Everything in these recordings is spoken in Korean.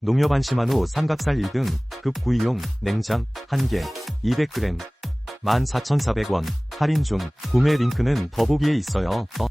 농협 안심한우 삼각살 1등, 급구이용, 냉장, 1개, 200g, 14,400원, 할인 중, 구매 링크는 더보기에 있어요. 어?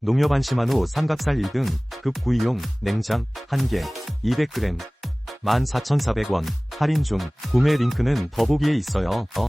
농협 안심한우 삼각살 1등, 급구이용, 냉장, 1개, 200g, 14,400원, 할인 중, 구매 링크는 더보기에 있어요. 어?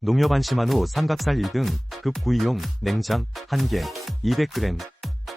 농협 안심한우 삼각살 1등, 급구이용, 냉장, 1개, 200g,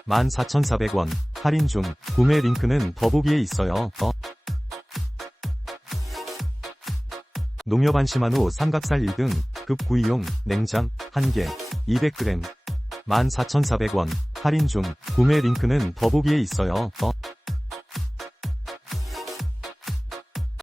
14,400원, 할인 중, 구매 링크는 더보기에 있어요. 어? 농협 안심한우 삼각살 1등, 급구이용, 냉장, 1개, 200g, 14,400원, 할인 중, 구매 링크는 더보기에 있어요. 어?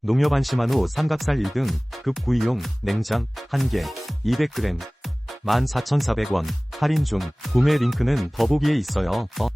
농협 안심한우 삼각살 1등, 급구이용, 냉장, 1개, 200g, 14,400원, 할인 중, 구매 링크는 더보기에 있어요. 어?